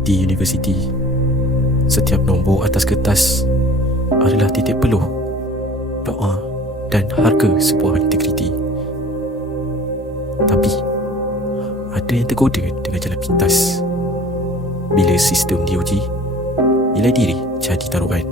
Di universiti, setiap nombor atas kertas adalah titik peluh, doa dan harga sebuah integriti. Tapi, ada yang tergoda dengan jalan pintas. Bila sistem diuji, nilai diri jadi taruhan.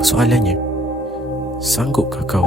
Soalannya, sanggupkah kau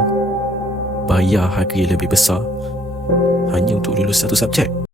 bayar harga yang lebih besar hanya untuk lulus satu subjek?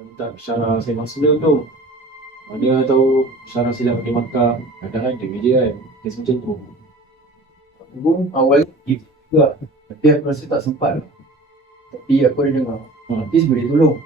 Minta syarah saya maksudnya tu Mana tahu syarah silap pakai markah Kadang-kadang ada je kan Kes macam tu. Bung awal gift juga Tapi aku rasa tak sempat. Tapi aku ada dengar? Hmm. Hafiz boleh tolong.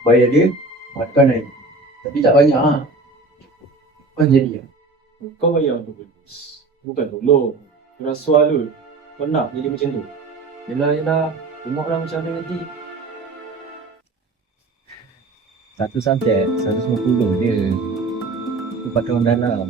Bayar dia Makan naik Tapi tak banyak ha Apa jadi ya? Kau bayar untuk lulus Bukan tolong. Rasuah lu Kau nak jadi macam tu? Yelah yelah Tengoklah macam mana nanti Satu subjek 150 dia pakai orang dalam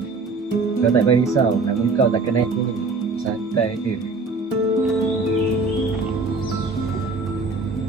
Kau tak payah risau Nama kau takkan naik pun Santai je.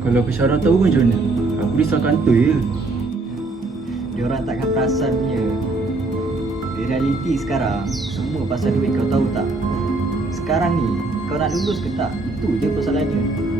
Kalau pesyarah tahu macam mana? Aku risau kantor je. Dia orang takkan perasan punya Di realiti sekarang Semua pasal duit kau tahu tak? Sekarang ni Kau nak lulus ke tak? Itu je persoalannya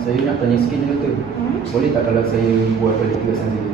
Saya nak tanya sikit je tu Hmm? Boleh tak kalau saya buat balik tugasan saya?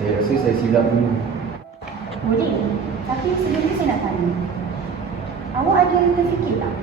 Saya rasa saya silap dulu Boleh. Tapi sebelum tu saya nak tanya. Awak ada terfikir tak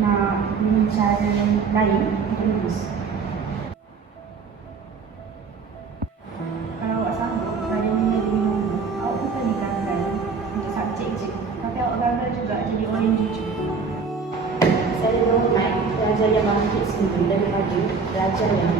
nak guna cara lain untuk lulus? Pelajar yang bangkit sendiri daripada pelajar yang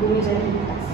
guna cara pintas.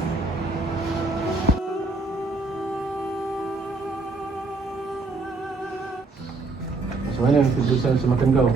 Macam mana keputusan semakan kau.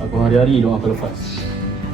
Aku hari-hari doa aku lepas.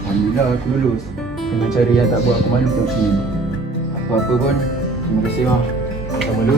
Alhamdulillah aku lulus. Dengan cara yang tak buat aku malu kat sini. Apa-apa pun Terima kasih Mah. Sama lu.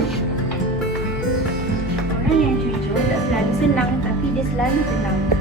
Orang yang jujur tak selalu senang tapi dia selalu tenang.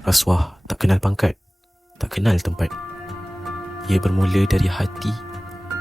Rasuah tak kenal pangkat, tak kenal tempat. Ia bermula dari hati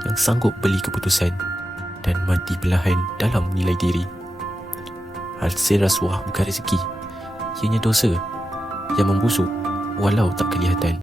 yang sanggup beli keputusan dan mati perlahan dalam nilai diri. Hasil rasuah bukan rezeki, ianya dosa yang membusuk walau tak kelihatan.